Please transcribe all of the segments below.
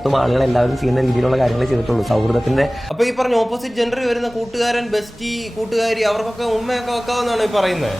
പുറത്തും ആളുകൾ എല്ലാവരും ചെയ്യുന്ന രീതിയിലുള്ള കാര്യങ്ങൾ ചെയ്തിട്ടുള്ളൂ. സൗഹൃദത്തിന്റെ അപ്പൊ ഈ പറഞ്ഞ ഓപ്പോസിറ്റ് ജെൻഡറിൽ വരുന്ന കൂട്ടുകാരൻ ബെസ്റ്റി കൂട്ടുകാരി അവർക്കൊക്കെ ഉമ്മയൊക്കെ വെക്കാവുന്നതാണ് ഈ പറയുന്നത്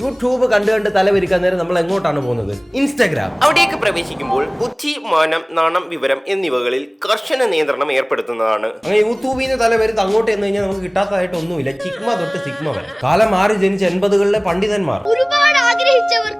യൂട്യൂബ് കണ്ട് കണ്ട് തലവരിക്കാൻ നേരം നമ്മൾ എങ്ങോട്ടാണ് പോകുന്നത്? ഇൻസ്റ്റാഗ്രാം അവിടേക്ക് പ്രവേശിക്കുമ്പോൾ ബുദ്ധി മാനം നാണം വിവരം എന്നിവകളിൽ കർശന നിയന്ത്രണം ഏർപ്പെടുത്തുന്നതാണ്. അങ്ങനെ യൂട്യൂബിൽ നിന്ന് തലവരുത്ത് അങ്ങോട്ട് എന്ന് കഴിഞ്ഞാൽ നമുക്ക് കിട്ടാത്തതായിട്ടൊന്നുമില്ല. ചിക്മ തൊട്ട് സിഗ്മ വരെ. കാലം മാറി ജനിച്ച എൺപതുകളിലെ പണ്ഡിതന്മാർ. ഒരുപാട് ആഗ്രഹിച്ചവർക്ക് കിട്ടണമെന്നില്ല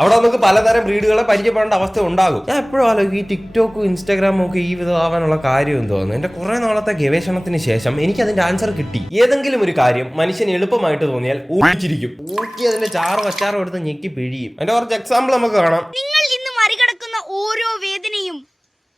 അവിടെ നമുക്ക് പലതരം ബ്രീഡുകളെ പരിചയപ്പെടേണ്ട അവസ്ഥ ഉണ്ടാകും. ഞാൻ എപ്പോഴും ആലോചിക്കും ഈ ടിക്ടോക്കും ഇൻസ്റ്റാഗ്രാമും ഒക്കെ ഈ വിധം വിധമാവാനുള്ള കാര്യം തോന്നുന്നു എന്റെ കുറെ നാളത്തെ ഗവേഷണത്തിന് ശേഷം എനിക്ക് അതിന്റെ ആൻസർ കിട്ടി. ഏതെങ്കിലും ഒരു കാര്യം മനുഷ്യന് എളുപ്പമായിട്ട് തോന്നിയാൽ ഊഹിച്ചിരിക്കും. ഊക്കി അതിന്റെ ചാറോ അച്ചാറോ എടുത്ത് ഞെക്കി പിഴിയും. അതിന്റെ കുറച്ച് എക്സാമ്പിൾ നമുക്ക് കാണാം. നിങ്ങൾ ഇന്ന് മറികടക്കുന്ന ഓരോ വേദനയും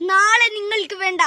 നാളെ നിങ്ങൾക്ക് വേണ്ട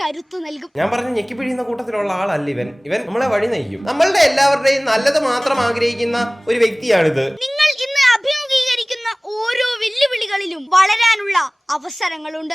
കരുത്തു നൽകും. ഞാൻ പറഞ്ഞ ഞെക്കി പിഴിയുന്ന കൂട്ടത്തിലുള്ള ആളല്ല ഇവൻ. ഇവൻ നമ്മളെ വഴി നയിക്കും. നമ്മളുടെ എല്ലാവരുടെയും നല്ലത് മാത്രം ആഗ്രഹിക്കുന്ന ഒരു വ്യക്തിയാണിത്. നിങ്ങൾ വെല്ലുവിളികളിലും വളരാനുള്ള അവസരങ്ങളുണ്ട്.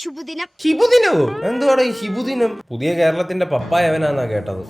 ശുഭദിനം. ശിബുദിനവും? എന്തുവാണ് ഈ ശിബുദിനം? പുതിയ കേരളത്തിന്റെ പപ്പായവനാന്നാ കേട്ടത്.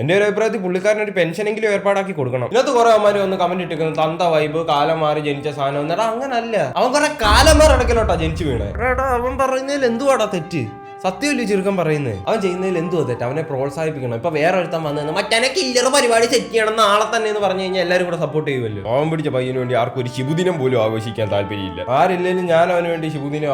എന്റെ ഒരു അഭിപ്രായത്തിൽ പുള്ളിക്കാരൻ ഒരു പെൻഷനെങ്കിലും ഏർപ്പാടാക്കി കൊടുക്കണം. ഇതിനകത്ത് കുറെ അമ്മമാര് വന്ന് കമന്റ് ഇട്ടിരിക്കുന്നു. തന്ത വൈബ് കാലം മാറി ജനിച്ച സാധനം. എന്നിട്ട് അങ്ങനല്ല. അവൻ കുറെ കാലം മാറി അടക്കലോട്ടാ ജനിച്ചു വീണേ അവൻ പറയുന്നതിൽ എന്തുവാടാ തെറ്റ്? സത്യമല്ലേ ചുരുക്കം പറയുന്നത് അവൻ ചെയ്യുന്നതിൽ എന്തു തെറ്റ്? അവനെ പ്രോത്സാഹിപ്പിക്കണം. ഇപ്പൊ വേറെ ഒരുത്തൻ വന്നു മറ്റേ കില്ലർ പരിപാടി സെറ്റ് ചെയ്യണം നാളെ തന്നെ എന്ന് പറഞ്ഞു കഴിഞ്ഞാൽ എല്ലാവരും കൂടെ സപ്പോർട്ട് ചെയ്യുമല്ലോ? അവൻ പിടിച്ച പയ്യന് വേണ്ടി ആർക്കും ഒരു ശിബുദിനം പോലും ആഘോഷിക്കാൻ താല്പര്യമില്ല. ആരില്ലെങ്കിലും ഞാൻ അവന് വേണ്ടി ശിബുദിനം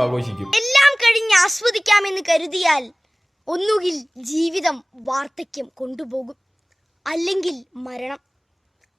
ആഘോഷിക്കും. എല്ലാം കഴിഞ്ഞ് ആസ്വദിക്കാമെന്ന് കരുതിയാൽ ഒന്നുകിൽ ജീവിതം വാർദ്ധക്യം കൊണ്ടുപോകും അല്ലെങ്കിൽ മരണം.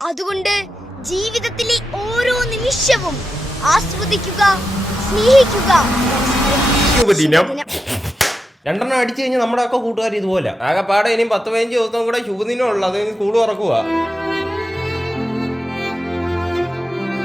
അതുകൊണ്ട് ജീവിതത്തിലെ ഓരോ നിമിഷവും ആസ്വദിക്കുക സ്നേഹിക്കുക. ശുഭദിനം. രണ്ടെണ്ണം അടിച്ചു കഴിഞ്ഞാൽ നമ്മുടെ ഒക്കെ കൂട്ടുകാർ ഇതുപോലെ ആകെപ്പാടെ ഇനിയും പത്ത് പതിനഞ്ച് ദിവസം കൂടെ ശുഭദിനം ഉള്ളു. അത് സ്കൂൾ തുറക്കുക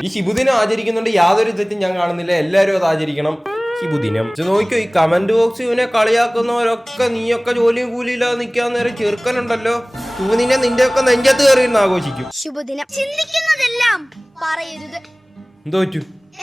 ഈ ശിബുദിനം ആചരിക്കുന്നുണ്ട് യാതൊരു തെറ്റും ഞാൻ കാണുന്നില്ല. എല്ലാവരും അത് ആചരിക്കണം. ശിബുദിനം നോക്കിയോ ഈ കമന്റ് ബോക്സ് ഇവനെ കളിയാക്കുന്നവരൊക്കെ നീയൊക്കെ ജോലിയും കൂലിയില്ലാതെ നിൽക്കാൻ നേരം ചെറുക്കനുണ്ടല്ലോ. ശുഭദിനം നിന്റെ ഒക്കെ നെഞ്ചത്ത് കയറിയിരുന്ന് ആഘോഷിക്കും. ശുഭദിനം. ചിന്തിക്കുന്നതെല്ലാം പറയരുത്. എന്തോ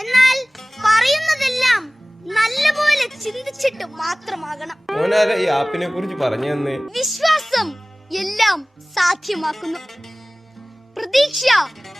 എന്നാൽ പറയുന്നതെല്ലാം നല്ലപോലെ ചിന്തിച്ചിട്ട് മാത്രമാകണം. മോനാര ഈ ആപ്പിനെ കുറിച്ച് പറഞ്ഞു തന്നെ? വിശ്വാസം എല്ലാം സാധ്യമാക്കുന്നു. പ്രതീക്ഷ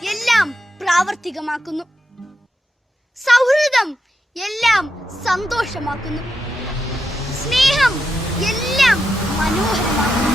എല്ലാം പ്രാവർത്തികമാക്കുന്നു. സൗഹൃദം എല്ലാം സന്തോഷമാക്കുന്നു. സ്നേഹം എല്ലാം മനോഹരമാക്കുന്നു.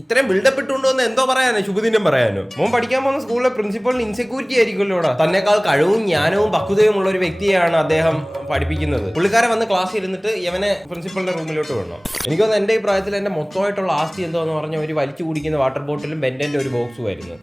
ഇത്രയും ബിൽഡപ്പ് ഇട്ടുകൊണ്ടുവന്ന് എന്തോ പറയാനോ ശുഭദിനം പറയാനോ? മോൻ പഠിക്കാൻ പോകുന്ന സ്കൂളിലെ പ്രിൻസിപ്പളിന് ഇൻസെക്യൂരിറ്റി ആയിരിക്കുമല്ലോടാ തന്നെക്കാൾ കഴിവും ജ്ഞാനവും പക്വതയും ഉള്ള ഒരു വ്യക്തിയാണ് അദ്ദേഹം പഠിപ്പിക്കുന്നത്. പുള്ളിക്കാരൻ വന്ന് ക്ലാസ്സിൽ ഇരുന്നിട്ട് ഇവനെ പ്രിൻസിപ്പളിന്റെ റൂമിലോട്ട് വേണോ എനിക്ക് തോന്നുന്നു എന്റെ ഈ പ്രായത്തിൽ എന്റെ മൊത്തമായിട്ടുള്ള ആസ്തി എന്തോ എന്ന് പറഞ്ഞ ഒരു വലിച്ചു കുടിക്കുന്ന വാട്ടർ ബോട്ടിലും ബെൻഡന്റെ ഒരു ബോക്സും ആയിരുന്നു.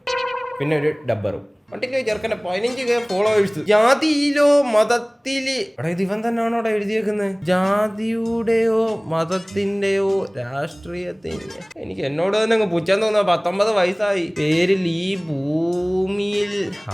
പിന്നെ ഒരു ഡബ്ബറും വണ്ടിക്ക് ചെറുക്കന്റെ പതിനഞ്ച് കെ ഫോളോവേഴ്സ് ജാതിയിലോ മതത്തിൽ എടാ ഇത് ഇവൻ തന്നെയാണോ അവിടെ എഴുതിയേക്കുന്നത് ജാതിയുടെയോ മതത്തിന്റെയോ രാഷ്ട്രീയത്തിന്റെ എനിക്ക് എന്നോട് തന്നെ അങ്ങ് പുച്ഛാൻ തോന്നുക പത്തൊമ്പത് വയസ്സായി. പേരിൽ ഈ ഭൂമിയിൽ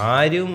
ആരും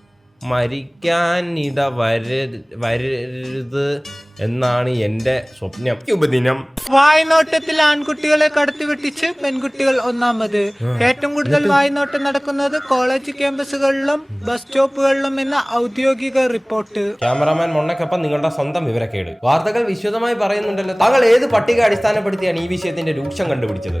മരിക്കാൻ ഇട വരരുത് വരരുത് എന്നാണ് എന്റെ സ്വപ്നം. ഉപദിനം. വായ്നോട്ടത്തിൽ ആൺകുട്ടികളെ കടത്തിവെട്ടിച്ച് പെൺകുട്ടികൾ ഒന്നാമത്. ഏറ്റവും കൂടുതൽ വായ്നോട്ടം നടക്കുന്നത് കോളേജ് ക്യാമ്പസുകളിലും ബസ് സ്റ്റോപ്പുകളിലും എന്ന ഔദ്യോഗിക റിപ്പോർട്ട്. ക്യാമറാമാൻ മൊണ്ണക്കൊപ്പം നിങ്ങളുടെ സ്വന്തം വിവരക്കേട്. വാർത്തകൾ വിശദമായി പറയുന്നുണ്ടല്ലോ. താങ്കൾ ഏത് പട്ടിക അടിസ്ഥാനപ്പെടുത്തിയാണ് ഈ വിഷയത്തിന്റെ രൂക്ഷം കണ്ടുപിടിച്ചത്?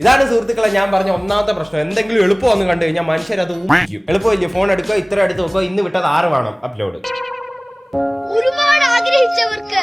ഇതാണ് സുഹൃത്തുക്കളെ ഞാൻ പറഞ്ഞ ഒന്നാമത്തെ പ്രശ്നം. എന്തെങ്കിലും എളുപ്പം ഒന്ന് കണ്ടു കഴിഞ്ഞാൽ മനുഷ്യർ അത് ഊഹിക്കും എളുപ്പമില്ല ഫോൺ എടുക്കുക ഇത്ര എടുത്ത് വെക്കുക ഇന്ന് വിട്ടത് ആറ് വേണം. അപ്ലോഡ് ഒരുപാട് ആഗ്രഹിച്ചവർക്ക്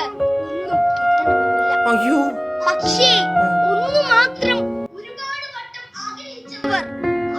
അയ്യോ. പക്ഷേ ഒന്നു മാത്രം ഒരുപാട് വട്ടം ആഗ്രഹിച്ചവർ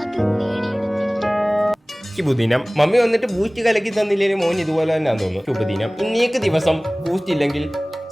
അത് നേടിയെടുത്തിരിക്കും ശുഭദിനം മമ്മി വന്നിട്ട് ബൂസ്റ്റ് കലക്കി തന്നില്ലേ മോൻ ഇതുപോലെ തന്നെ തോന്നുന്നു. ശുഭദിനം ഇന്നേക്ക് ദിവസം ബൂസ്റ്റ് ഇല്ലെങ്കിൽ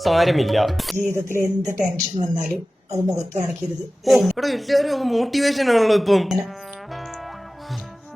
സാരമില്ല. ജീവിതത്തിൽ എന്ത് ടെൻഷൻ വന്നാലും അത് മുഖത്ത് കാണിക്കരുത്. ഇവിടെ എല്ലാവരും മോട്ടിവേഷൻ ആണല്ലോ ഇപ്പം.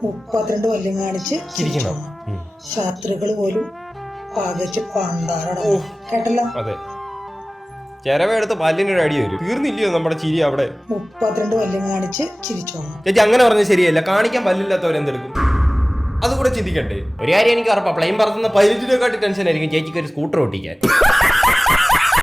മുപ്പത്തിരണ്ട് കൊല്ലം കാണിച്ച് ചിരിക്കണം ഉം. ശത്രുക്കൾ പോലും പാകച്ച് പണ്ടാറടോ കേട്ടല്ലോ? അതെ. ചെരവെടുത്ത് പല്ലിനൊരു അടി വരും. തീർന്നില്ലയോ നമ്മുടെ ചിരി അവിടെ? മുപ്പത്തിരണ്ട് പല്ലും കാണിച്ച് ചിരിച്ചോണം. ചേച്ചി അങ്ങനെ പറഞ്ഞ ശരിയല്ല. കാണിക്കാൻ പല്ലില്ലാത്തവരെന്തെടുക്കും അതുകൂടെ ചിന്തിക്കണ്ടേ? ഒരു കാര്യം എനിക്ക് ഉറപ്പാ. പ്ലെയിൻ പറത്തുന്ന പൈലറ്റിനെക്കാട്ടി ടെൻഷൻ ആയിരിക്കും ചേച്ചിക്ക് ഒരു സ്കൂട്ടർ ഓട്ടിക്കാൻ.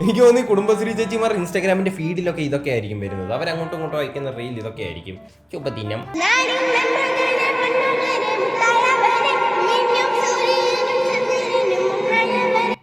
എനിക്ക് തോന്നി കുടുംബശ്രീ ചേച്ചിമാർ ഇൻസ്റ്റാഗ്രാമിന്റെ ഫീഡിലൊക്കെ ഇതൊക്കെ ആയിരിക്കും വരുന്നത്. അവർ അങ്ങോട്ടും ഇങ്ങോട്ടും അയക്കുന്ന റീൽ ഇതൊക്കെ ആയിരിക്കും. ശുഭദിനം.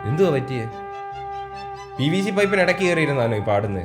എന്തുവാ പറ്റിയേ? പി വി സി പൈപ്പിന് ഇടയ്ക്ക് കയറിയിരുന്നാണോ ഈ പാടുന്ന്?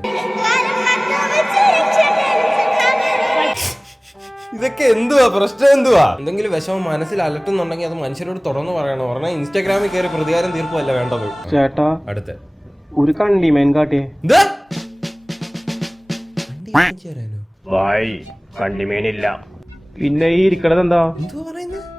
ഇതൊക്കെ എന്തുവാ? പ്രശ്നം എന്തുവാ? എന്തെങ്കിലും വിഷമം മനസ്സിൽ അലട്ടുന്നുണ്ടെങ്കിൽ അത് മനുഷ്യരോട് തുറന്നു പറയണം. പറഞ്ഞാൽ ഇൻസ്റ്റാഗ്രാമിൽ കയറി പ്രതികാരം തീർപ്പല്ല വേണ്ടത്. ചേട്ടാ. അടുത്ത. ഒരു കണ്ടിമേൻ കാട്ടിയേ. എന്താ വായ് കണ്ടിമേനില്ല പിന്നെ ഈ ഇരിക്കണത് എന്താ?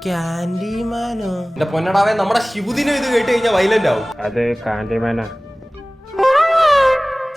ക്യാൻഡിമാനോ എന്റെ പൊന്നടാവേ നമ്മുടെ ശിവദിനം ഇത് കേട്ട് കഴിഞ്ഞാൽ വൈലന്റ് ആവും. അത് കാൻഡിമാനാ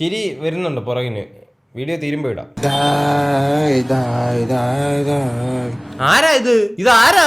ചിരി വരുന്നുണ്ട് പുറകിന്. വീഡിയോ തീരുമ്പോ ഇടാം. ആരാ ഇത്? ഇത് ആരാ.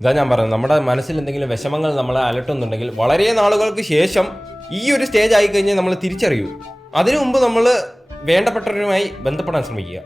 ഇതാ ഞാൻ പറഞ്ഞത്. നമ്മുടെ മനസ്സിൽ എന്തെങ്കിലും വിഷമങ്ങൾ നമ്മളെ അലട്ടുന്നുണ്ടെങ്കിൽ വളരെ നാളുകൾക്ക് ശേഷം ഈ ഒരു സ്റ്റേജ് ആയി കഴിഞ്ഞാൽ നമ്മൾ തിരിച്ചറിയൂ. അതിനു മുമ്പ് നമ്മൾ വേണ്ടപ്പെട്ടവരുമായി ബന്ധപ്പെടാൻ ശ്രമിക്കുക.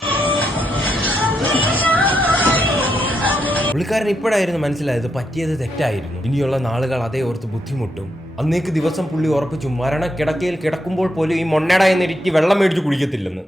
പുള്ളിക്കാരൻ ഇപ്പോഴായിരുന്നു മനസ്സിലായത് പറ്റിയത് തെറ്റായിരുന്നു. ഇനിയുള്ള നാളുകൾ അതേ ഓർത്ത് ബുദ്ധിമുട്ടും. അന്നേക്ക് ദിവസം പുള്ളി ഉറപ്പിച്ചു മരണ കിടക്കയിൽ കിടക്കുമ്പോൾ പോലും ഈ മൊണ്ണട എന്നിരിക്ക് വെള്ളം മേടിച്ച് കുടിക്കത്തില്ലെന്ന്.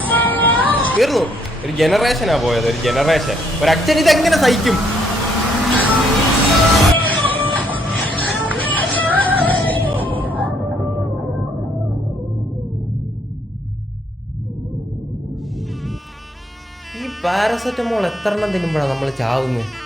തീർന്നു. ഒരു ജനറേഷനാ പോയത് ഒരു ജനറേഷൻ ഒരച്ഛൻ ഇതെങ്ങനെ സഹിക്കും? പാരസെറ്റമോൾ എത്ര എണ്ണം തിന്നുമ്പോഴാണ് നമ്മൾ ചാവുന്നത്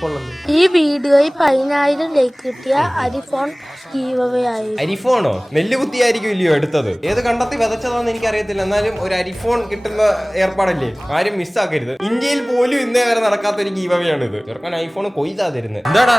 ഇരിപ്പുള്ളത് ഈ വീഡിയോയിൽ പതിനായിരം ലൈക്ക് കിട്ടിയ അരിഫോൺ ഗീവ് ആയി അരിഫോണോ? നെല്ല് കുത്തിയായിരിക്കും ഇല്ലയോ എടുത്തത്? ഏത് കണ്ടെത്തി വിതച്ചതാണെന്ന് എനിക്ക് അറിയത്തില്ല എന്നാലും ഒരു അരിഫോൺ കിട്ടുന്ന ഏർപ്പാടല്ലേ? ആരും മിസ്സാക്കരുത്. ഇന്ത്യയിൽ പോലും ഇന്നേ വരെ നടക്കാത്ത ഒരു ഗീവവയാണ് ഇത് ചെറുക്കാൻ ഐഫോൺ കൊയ്താ തരുന്നത് എന്താടാ?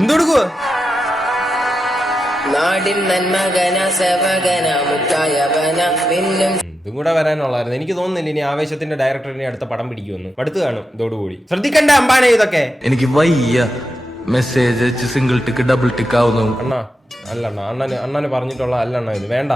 എന്തെടുക്കുക നാടിൻ നന്മകന സേവകന മുത്തായവന പിന്നും ഇതും കൂടെ വരാനുള്ളായിരുന്നു എനിക്ക് തോന്നുന്നില്ല ഇനി ആവേശത്തിന്റെ ഡയറക്ടറിനെ അടുത്ത പടം പിടിക്കുമെന്ന്. അടുത്ത് കാണും. ഇതോടുകൂടി ശ്രദ്ധിക്കണ്ട അമ്പാനെ ഇതൊക്കെ. എനിക്ക് വയ്യ. മെസ്സേജ് അയച്ച് സിംഗിൾ ടിക്ക് ഡബിൾ ടിക്ക് ആവുന്നു അണ്ണാ അല്ല അണ്ണാ അണ്ണന് അണ്ണന് പറഞ്ഞിട്ടുള്ള അല്ല അണ്ണാ ഇത്. വേണ്ട.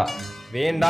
വേണ്ട.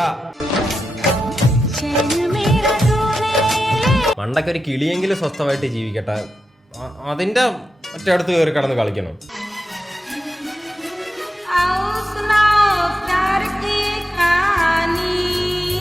മണ്ടക്കൊരു ഒരു കിളിയെങ്കിലും സ്വസ്ഥമായിട്ട് ജീവിക്കട്ടെ. അതിന്റെ മറ്റേ അടുത്ത് കയറി കടന്ന് കളിക്കണം.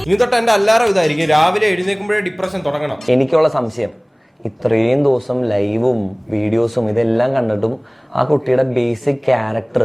ഇനി തൊട്ട് എന്റെ അല്ലാറം ഇതായിരിക്കും. രാവിലെ എഴുന്നേൽക്കുമ്പോഴേ ഡിപ്രഷൻ തുടങ്ങണം. എനിക്കുള്ള സംശയം ഇത്രയും ദിവസം ലൈവും വീഡിയോസും ഇതെല്ലാം കണ്ടിട്ടും ആ കുട്ടിയുടെ ബേസിക് ക്യാരക്ടർ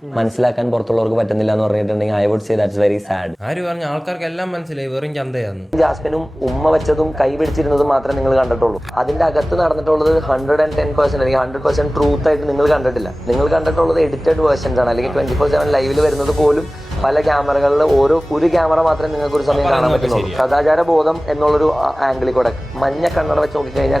മനസ്സിലാക്കാൻ പുറത്തുള്ളവർക്ക് പറ്റുന്നില്ല എന്ന് പറഞ്ഞിട്ടുണ്ടെങ്കിൽ I would say that's very sad ആര് പറഞ്ഞു ആൾക്കാർക്ക് എല്ലാം മനസ്സിലായി വെറും ചന്തയാന്ന്. ജാസ്മിനും ഉമ്മ വെച്ചതും കൈ പിടിച്ചിരുന്നതും മാത്രമേ നിങ്ങൾ കണ്ടിട്ടുള്ളൂ. അതിന്റെ അകത്ത് നടന്നിട്ടുള്ളത് ഹൺഡ്രഡ് ആൻഡ് ടെൻ പെർസെന്റ് അല്ലെങ്കിൽ ഹൺഡ്രഡ് പെർസെന്റ് ട്രൂത്ത് ആയിട്ട് നിങ്ങൾ കണ്ടിട്ടില്ല. നിങ്ങൾ കണ്ടിട്ടുള്ളത് എഡിറ്റഡ് വേർഷൻസ് ആണ്. അല്ലെങ്കിൽ ട്വന്റി ഫോർ സെവൻ ലൈവിൽ വരുന്നത് പോലും പല ക്യാമറകളിൽ ഓരോ ഒരു ക്യാമറ മാത്രമേ നിങ്ങൾക്ക് ഒരു സമയം കാണാൻ പറ്റുന്നുള്ളൂ. സദാചാര ബോധം എന്നുള്ളൊരു ആംഗിളിൽ കൂടെ. മഞ്ഞ കണ്ണട വെച്ച് നോക്കിക്കഴിഞ്ഞാൽ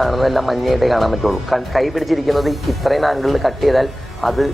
കാണുന്നതെല്ലാം മഞ്ഞയായിട്ടേ കാണാൻ പറ്റുള്ളൂ. കൈ പിടിച്ചിരിക്കുന്നത് ഇത്രയും ആംഗിളിൽ കട്ട് ചെയ്താൽ അത്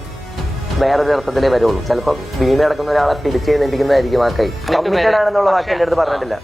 വേറൊരു അർത്ഥത്തിലേ വരുള്ളൂ. ചിലപ്പോൾ വീണ് കിടക്കുന്ന ഒരാളെ പിടിച്ചു പിടിച്ചെഴുന്നേൽപ്പിക്കുന്നതായിരിക്കും ആ കൈ. കമ്മിറ്റഡ് ആണെന്നുള്ള വാക്ക് എന്റെ അടുത്ത് പറഞ്ഞിട്ടില്ല.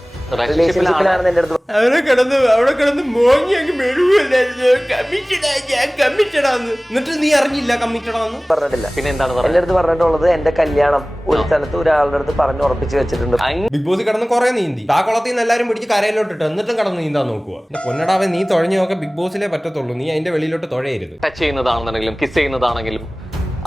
റിലേഷൻഷിപ്പിലാണെന്ന് എന്റെ അടുത്ത് അവിടെ കിടന്ന് അവിടെ കിടന്ന് മോങ്ങി അങ്ങ് മെഴുകുമല്ലായിരുന്നു കമ്മിറ്റഡാ ഞാൻ കമ്മിറ്റഡാന്ന്. എന്നിട്ട് നീ അറിഞ്ഞില്ല കമ്മിറ്റഡാന്ന്? പറഞ്ഞിട്ടില്ല. പിന്നെ എന്താണ് അടുത്ത് പറഞ്ഞിട്ടുള്ളത് എന്റെ കല്യാണം ഒരു സ്ഥലത്ത് ഒരാളുടെ അടുത്ത് പറഞ്ഞു ഉറപ്പിച്ച് വെച്ചിട്ടുണ്ട്. ബിഗ് ബോസ് കിടന്ന് കുറെ നീന്തി. ആ കുളത്തിൽ നിന്ന് എല്ലാരും പിടിച്ച് കരയിലോട്ടിട്ട് എന്നിട്ടും കടന്ന് നീന്താൻ നോക്കുക എന്റെ പൊന്നടാവെ നീ തുഴഞ്ഞു നോക്കാൻ ബിഗ് ബോസിലെ പറ്റത്തുള്ളൂ. നീ അതിന്റെ വെളിയിലോട്ട് തുഴയരുത്. ടച്ച് ചെയ്യുന്നതാണെന്നുണ്ടെങ്കിലും കിസ് ചെയ്യുന്നതാണെങ്കിലും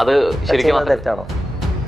അത് ശരിക്കും തെറ്റാണോ?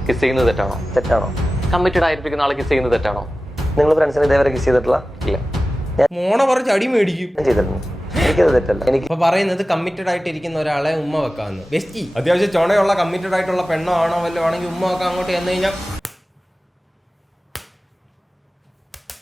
കിസ് ചെയ്യുന്നത് തെറ്റാണോ? തെറ്റാണോ? കമ്മിറ്റഡ് ആയിരിക്കുന്ന ആളെ കിസ് ചെയ്യുന്നത് തെറ്റാണോ? നിങ്ങൾ ഫ്രണ്ട്സിനെ ഇതേവരെ കിസ് ചെയ്തിട്ടില്ല? ഇല്ല. മോണ പറഞ്ഞ് അടി മേടിക്കും. ഞാൻ ചെയ്തിരുന്നു എനിക്കത് തെറ്റല്ല. എനിക്ക് അപ്പൊ പറയുന്നത് കമ്മിറ്റഡ് ആയിട്ടിരിക്കുന്ന ഒരാളെ ഉമ്മ വെക്കാന്ന്. ബെസ്റ്റി. അത്യാവശ്യം ചുണയുള്ള കമ്മിറ്റഡ് ആയിട്ടുള്ള പെണ്ണോ ആണോ വല്ലോ ആണെങ്കിൽ ഉമ്മ വെക്കാൻ അങ്ങോട്ട് ചെന്ന് കഴിഞ്ഞാൽ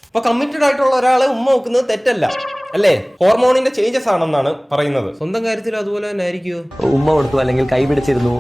അപ്പൊ കമ്മിറ്റഡ് ആയിട്ടുള്ള ഒരാളെ ഉമ്മ വെക്കുന്നത് തെറ്റല്ല. അല്ലേ? ഹോർമോണിന്റെ ചേഞ്ചസ് ആണെന്നാണ് പറയുന്നത്. സ്വന്തം കാര്യത്തിൽ അതുപോലെ തന്നെ ആയിരിക്കുമോ ഉമ്മ കൊടുത്തു അല്ലെങ്കിൽ കൈ പിടിച്ചിരുന്നു.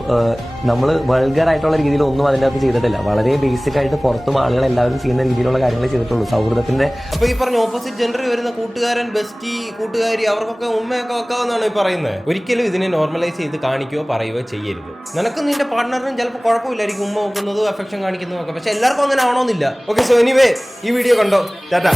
നമ്മൾ വൾഗർ ആയിട്ടുള്ള രീതിയിൽ ഒന്നും അതിന്റെ അകത്ത് ചെയ്തിട്ടില്ല. വളരെ ബേസിക് ആയിട്ട് പുറത്തും ആളുകൾ എല്ലാവരും ചെയ്യുന്ന രീതിയിലുള്ള കാര്യങ്ങൾ ചെയ്തിട്ടുള്ളൂ. സൗഹൃദത്തിന്റെ അപ്പൊ ഈ പറഞ്ഞ ഓപ്പോസിറ്റ് ജെൻഡറിൽ വരുന്ന കൂട്ടുകാരൻ ബെസ്റ്റി കൂട്ടുകാരി അവർക്കൊക്കെ ഉമ്മയൊക്കെ വെക്കാമെന്നാണ് ഈ പറയുന്നത് ഒരിക്കലും ഇതിനെ നോർമലൈസ് ചെയ്ത് കാണിക്കുകയോ പറയുകയോ ചെയ്യരുത്. നിനക്കും നിന്റെ പാർട്ട്ണറിനും ചിലപ്പോൾ കുഴപ്പമില്ലായിരിക്കും ഉമ്മ നോക്കുന്നതും അഫെക്ഷൻ കാണിക്കുന്നതും ഒക്കെ. പക്ഷെ എല്ലാവർക്കും അങ്ങനെ ആവണമെന്നില്ല ഓക്കെ സോ എനിവേ ഈ വീഡിയോ കണ്ടോ? ടാറ്റ